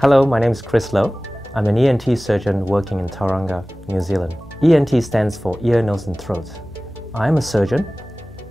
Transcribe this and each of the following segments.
Hello, my name is Chris Lowe. I'm an ENT surgeon working in Tauranga, New Zealand. ENT stands for ear, nose and throat. I'm a surgeon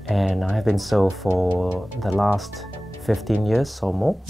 and I have been so for the last 15 years or more.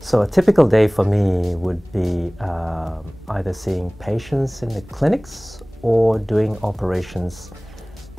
So a typical day for me would be uh, either seeing patients in the clinics or doing operations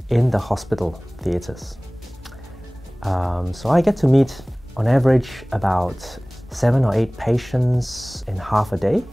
in the hospital theatres. Um, so I get to meet on average about seven or eight patients in half a day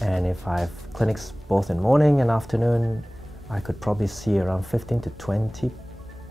and if I have clinics both in morning and afternoon I could probably see around 15 to 20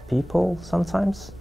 people sometimes.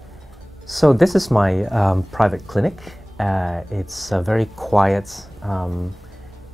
So this is my um, private clinic uh, it's a very quiet um,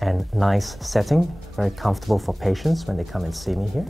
and nice setting, very comfortable for patients when they come and see me here.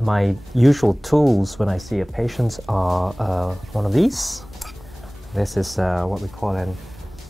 My usual tools when I see a patient are uh, one of these. This is uh, what we call an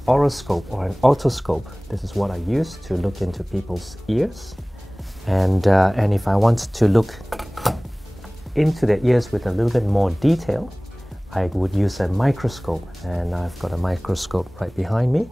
auriscope or an otoscope. This is what I use to look into people's ears. And, uh, and if I want to look into their ears with a little bit more detail, I would use a microscope and I've got a microscope right behind me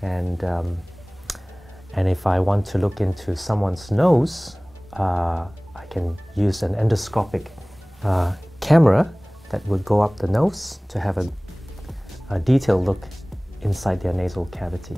and um, and if I want to look into someone's nose uh, I can use an endoscopic uh, camera that would go up the nose to have a, a, detailed look inside their nasal cavity.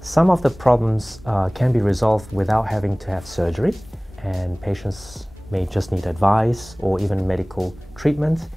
Some of the problems uh, can be resolved without having to have surgery and patients may just need advice or even medical treatment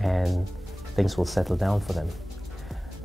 and things will settle down for them.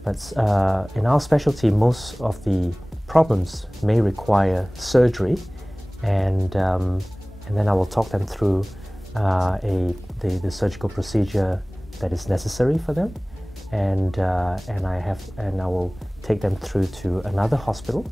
But uh, in our specialty, most of the problems may require surgery, and, um, and then I will talk them through uh, a, the, the surgical procedure that is necessary for them, and, uh, and, I have, and I will take them through to another hospital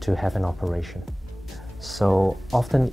to have an operation. So often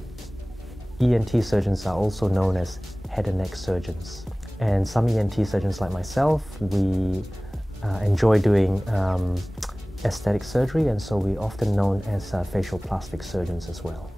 ENT surgeons are also known as head and neck surgeons. And some ENT surgeons like myself, we uh, enjoy doing um, aesthetic surgery and so we're often known as uh, facial plastic surgeons as well.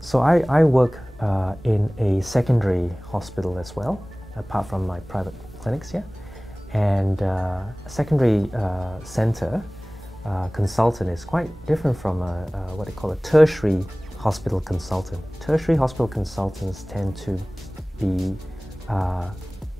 So I, I work uh, in a secondary hospital as well, apart from my private clinics here. And uh, a secondary uh, center uh, consultant is quite different from a, what they call a tertiary hospital consultant. Tertiary hospital consultants tend to be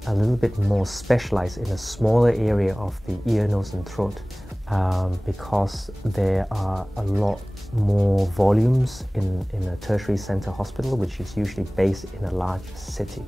a little bit more specialized in a smaller area of the ear, nose and throat um, because there are a lot more volumes in, in a tertiary center hospital which is usually based in a large city.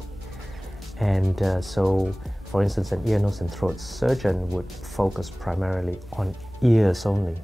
And uh, so, for instance, an ear, nose and throat surgeon would focus primarily on ears only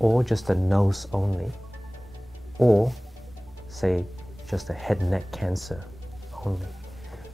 or just the nose only or say just a head and neck cancer only.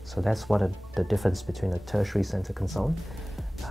So that's what a, the difference between a tertiary center consultant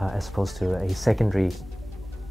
uh, as opposed to a secondary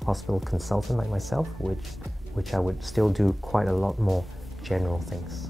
hospital consultant like myself, which, which I would still do quite a lot more general things.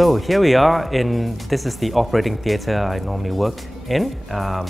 So here we are in, this is the operating theatre I normally work in. Um,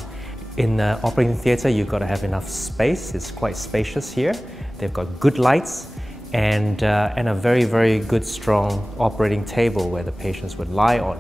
in the operating theatre you've got to have enough space, it's quite spacious here. They've got good lights and, uh, and a very, very good strong operating table where the patients would lie on.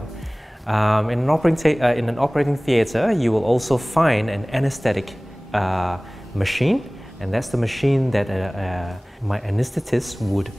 Um, in, an operating uh, in an operating theatre you will also find an anesthetic uh, machine and that's the machine that uh, uh, my anesthetist would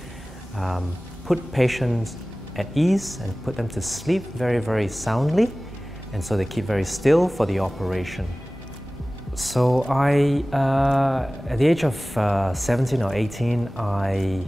um, put patients at ease and put them to sleep very, very soundly. And so they keep very still for the operation. So I, uh, at the age of uh, 17 or 18, I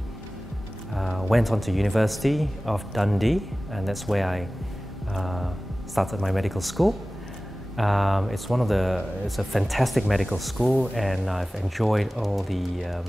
uh, went on to University of Dundee, and that's where I uh, started my medical school. Um, it's one of the, it's a fantastic medical school, and I've enjoyed all the, um,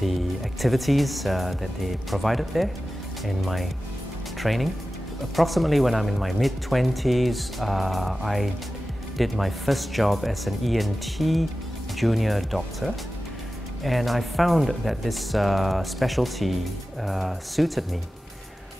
the activities uh, that they provided there in my training. Approximately when I'm in my mid-20s, uh, I did my first job as an ENT junior doctor And I found that this uh, specialty uh, suited me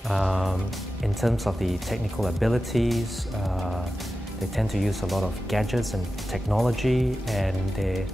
um, in terms of the technical abilities. Uh, they tend to use a lot of gadgets and technology and they,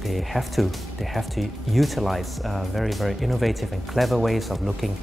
they, have, to, they have to utilize uh, very, very innovative and clever ways of looking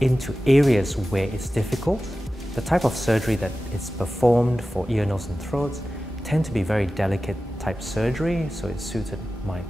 into areas where it's difficult. The type of surgery that is performed for ear, nose and throats tend to be very delicate type surgery, so it suited my,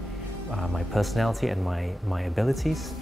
uh, my personality and my, my abilities.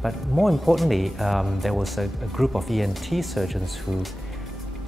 But more importantly, um, there was a, a, group of ENT surgeons who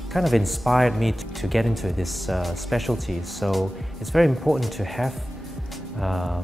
kind of inspired me to, to get into this uh, specialty. So it's very important to have uh,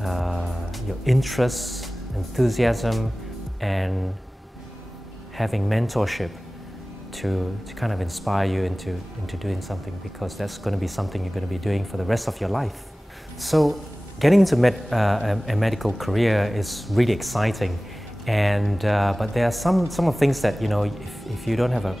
uh your interests, enthusiasm, and having mentorship to, to kind of inspire you into, into doing something because that's going to be something you're going to be doing for the rest of your life. So getting into med, uh, a, a, medical career is really exciting and uh, but there are some, some of things that you know if, if you don't have a,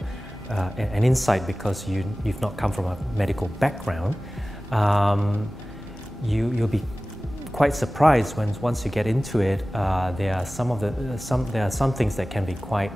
uh, an insight because you, you've not come from a medical background um, you, you'll be quite surprised when once you get into it uh, there are some of the some there are some things that can be quite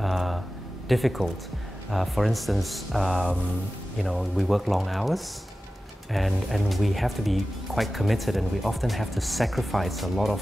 uh, difficult. Uh, for instance, um, you know, we work long hours and, and we have to be quite committed and we often have to sacrifice a lot of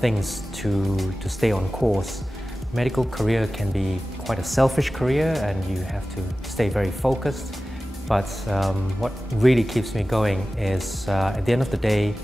things to, to stay on course. Medical career can be quite a selfish career and you have to stay very focused. But um, what really keeps me going is uh, at the end of the day,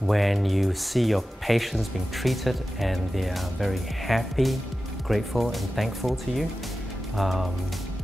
when you see your patients being treated and they are very happy grateful and thankful to you, um,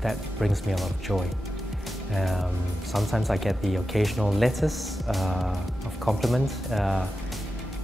that brings me a lot of joy. Um, sometimes I get the occasional letters uh, of compliment uh,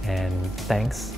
and thanks.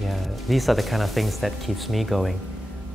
Yeah, these are the kind of things that keeps me going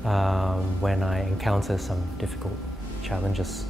um, when I encounter some difficult challenges.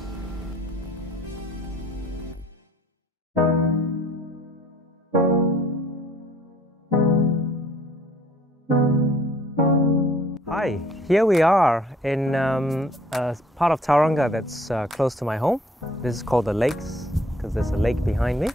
Hi, here we are in um, a part of Tauranga that's uh, close to my home. This is called the Lakes because there's a lake behind me.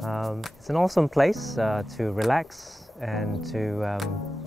Um, it's an awesome place uh, to relax and to, um,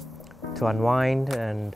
to unwind and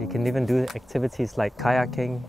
you can even do activities like kayaking.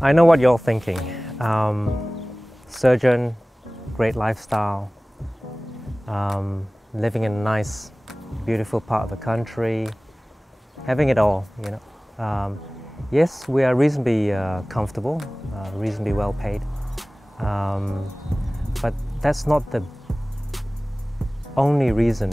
I know what you're thinking. Um, surgeon, great lifestyle, um, living in a nice, beautiful part of the country, having it all, you know. Um, yes, we are reasonably uh, comfortable, uh, reasonably well paid, um, but that's not the only reason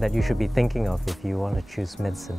that you should be thinking of if you want to choose medicine.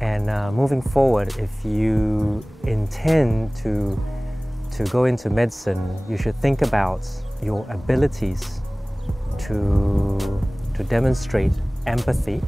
And uh, moving forward, if you intend to, to go into medicine, you should think about your abilities to, to demonstrate empathy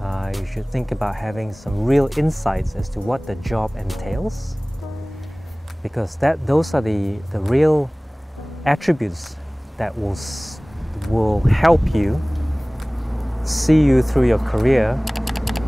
uh, you should think about having some real insights as to what the job entails because that those are the, the real attributes that will, will help you see you through your career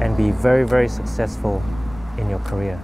and be very, very successful in your career.